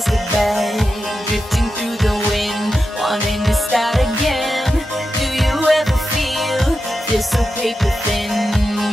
plastic bag, drifting through the wind, wanting to start again. Do you ever feel so paper thin,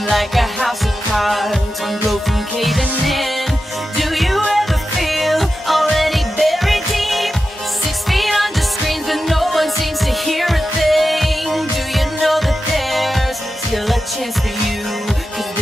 like a house of cards, one blow from caving in? Do you ever feel already buried deep, six feet under screens, but no one seems to hear a thing? Do you know that there's still a chance for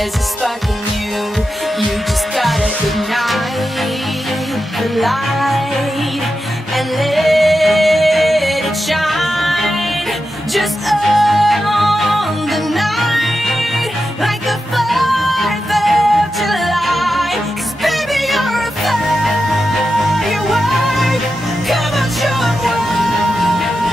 there's a spark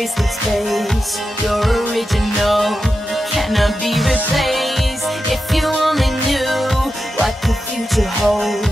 wasted space. You're original, cannot be replaced. If you only knew what the future holds.